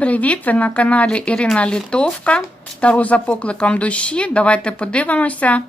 Привіт! Ви на каналі Ірина Літовка. Тару за покликом душі. Давайте подивимося.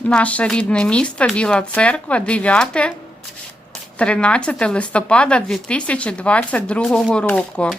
Наше рідне місто, Біла Церква, 9, 13 листопада 2022 року.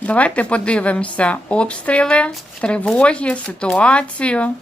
Давайте подивимося обстріли, тривоги, ситуацію,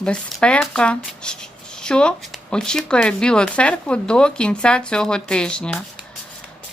безпека. Що очікує Білу церкву до кінця цього тижня?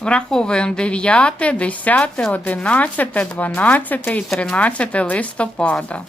Враховуємо 9, 10, 11, 12 і 13 листопада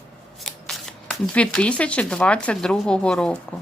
2022 року.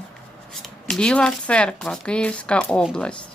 Біла церква, Київська область.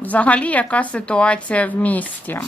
Взагалі, яка ситуація в місті?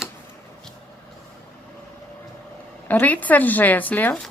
Рицар жезлів,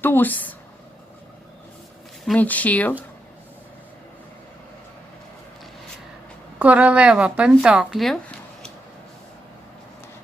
туз мечів, королева пентаклів,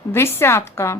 десятка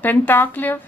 пентаклів,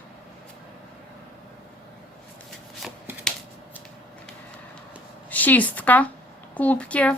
шістка кубків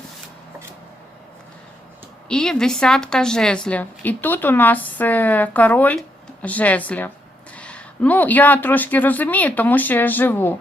і десятка жезлів. І тут у нас е, король жезлів. Ну, я трошки розумію, тому що я живу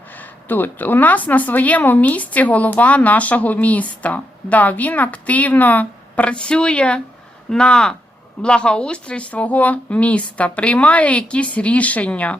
тут. У нас на своєму місці голова нашого міста. Да, Він активно працює на благоустрій свого міста, приймає якісь рішення.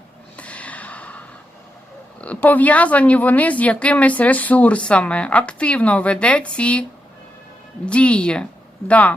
Пов'язані вони з якимись ресурсами, активно веде ці дії. Да.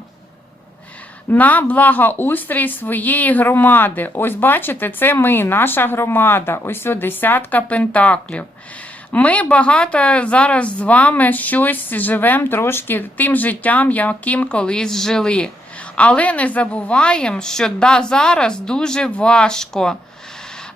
На благоустрій своєї громади. Ось бачите, це ми, наша громада. Ось о, десятка пентаклів. Ми багато зараз з вами щось живемо трошки тим життям, яким колись жили. Але не забуваємо, що да, зараз дуже важко.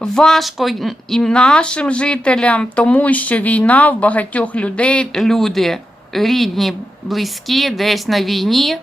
Важко і нашим жителям, тому що війна в багатьох людей, люди рідні, близькі, десь на війні.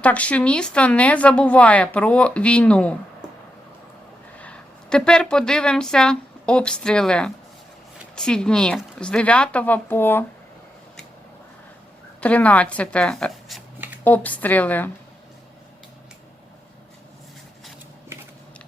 Так що місто не забуває про війну. Тепер подивимося обстріли ці дні з 9 по 13 обстріли.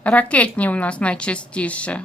Ракетні у нас найчастіше.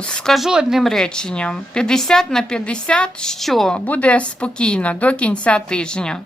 Скажу одним реченням: 50 на 50, що буде спокійно до кінця тижня.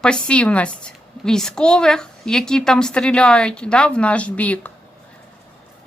Пасівність військових, які там стріляють да, в наш бік.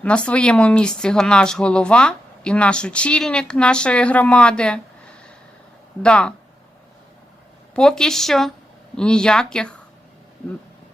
На своєму місці наш голова і наш очільник нашої громади. Да, поки що ніяких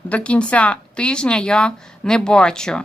до кінця тижня я не бачу.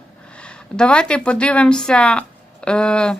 Давайте подивимося е,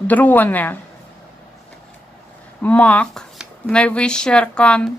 дрони. Мак, найвищий аркан.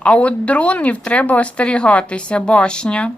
А от дронів треба остерігатися. Башня.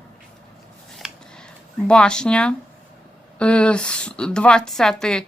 Башня. Е, 20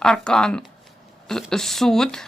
аркан суд.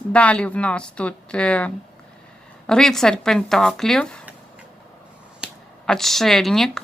Далі в нас тут. Рицарь Пентаклів, Отшельник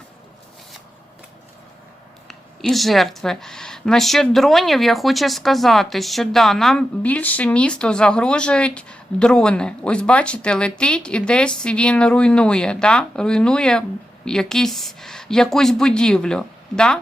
і жертви. Насчет дронів я хочу сказати, що да, нам більше місто загрожують дрони. Ось, бачите, летить і десь він руйнує. да? Руйнує якісь, якусь будівлю. Да?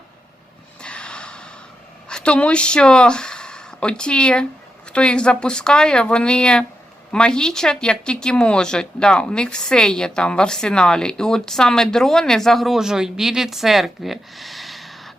Тому що оті, хто їх запускає, вони магічать, як тільки можуть. Да, У них все є там в арсеналі. І от саме дрони загрожують білій церкві.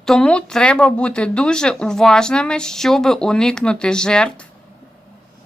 Тому треба бути дуже уважними, щоб уникнути жертв.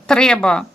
Треба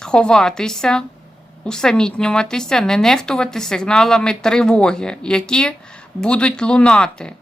ховатися, усамітнюватися, не нехтувати сигналами тривоги, які будуть лунати.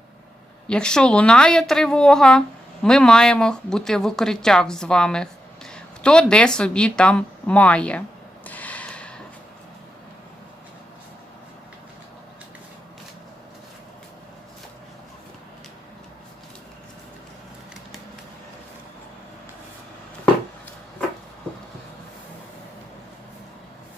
Якщо лунає тривога, ми маємо бути в укриттях з вами хто де собі там має.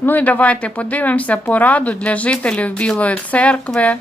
Ну і давайте подивимося пораду для жителів Білої церкви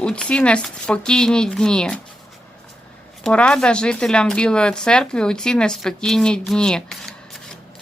у ці неспокійні дні. Порада жителям Білої церкви у ці неспокійні дні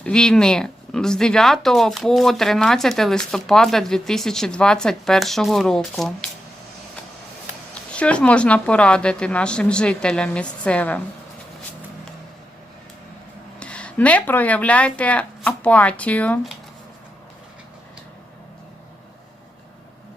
війни з 9 по 13 листопада 2021 року. Що ж можна порадити нашим жителям місцевим? Не проявляйте апатію.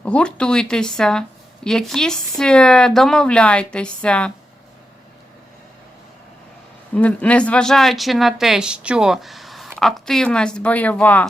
Гуртуйтеся, якісь е, домовляйтеся. Не- Незважаючи на те, що активність бойова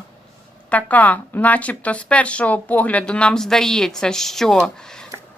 така, начебто з першого погляду нам здається, що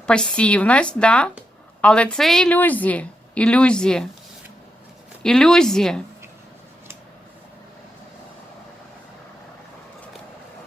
пасивність, да? але це ілюзії. Ілюзії. Ілюзії.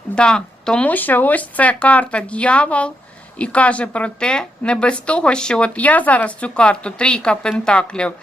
Да, тому що ось це карта дьявол і каже про те, не без того, що от я зараз цю карту, трійка пентаклів,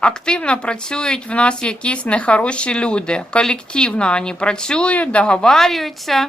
активно працюють в нас якісь нехороші люди. Колективно вони працюють, договарюються.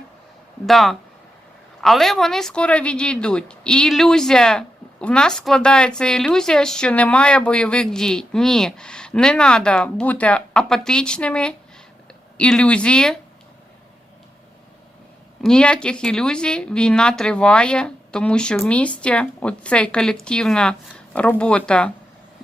Да. Але вони скоро відійдуть. І ілюзія, в нас складається ілюзія, що немає бойових дій. Ні, не треба бути апатичними. Ілюзії. Ніяких ілюзій, війна триває, тому що в місті оцей колективна робота,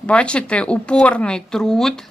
бачите, упорний труд.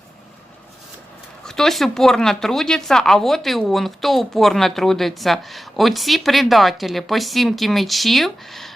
Хтось упорно трудиться, а от і он, хто упорно трудиться. Оці предателі по сімки мечів,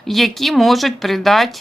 які можуть придати,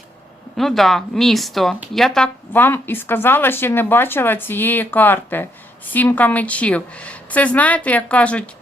ну да, місто. Я так вам і сказала, ще не бачила цієї карти. Сімка мечів. Це, знаєте, як кажуть,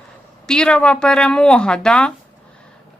пірова перемога, да?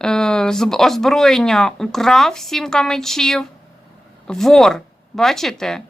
Е, озброєння украв сімка мечів. Вор. Бачите?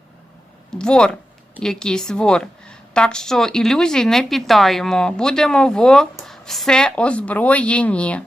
Вор, якийсь вор. Так що ілюзій не питаємо. Будемо во все озброєні.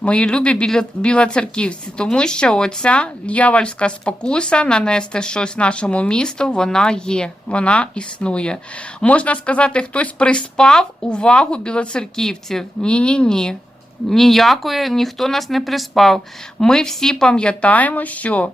Мої любі білоцерківці, тому що оця дьявольська спокуса нанести щось нашому місту, вона є, вона існує. Можна сказати, хтось приспав увагу білоцерківців. Ні-ні-ні. Ніякої, ніхто нас не приспав. Ми всі пам'ятаємо, що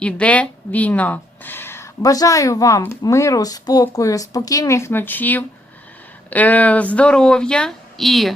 іде війна. Бажаю вам миру, спокою, спокійних ночів, е, здоров'я і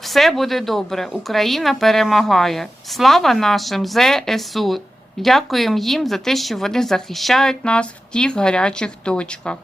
все буде добре. Україна перемагає. Слава нашим ЗСУ! Дякуємо їм за те, що вони захищають нас в тих гарячих точках.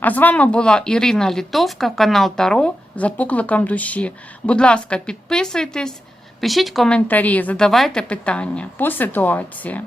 А з вами була Ірина Літовка, канал Таро за покликом душі. Будь ласка, підписуйтесь, пишіть коментарі, задавайте питання по ситуації.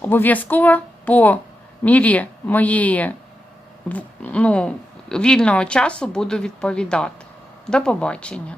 Обов'язково по мірі моєї ну, вільного часу буду відповідати. До побачення.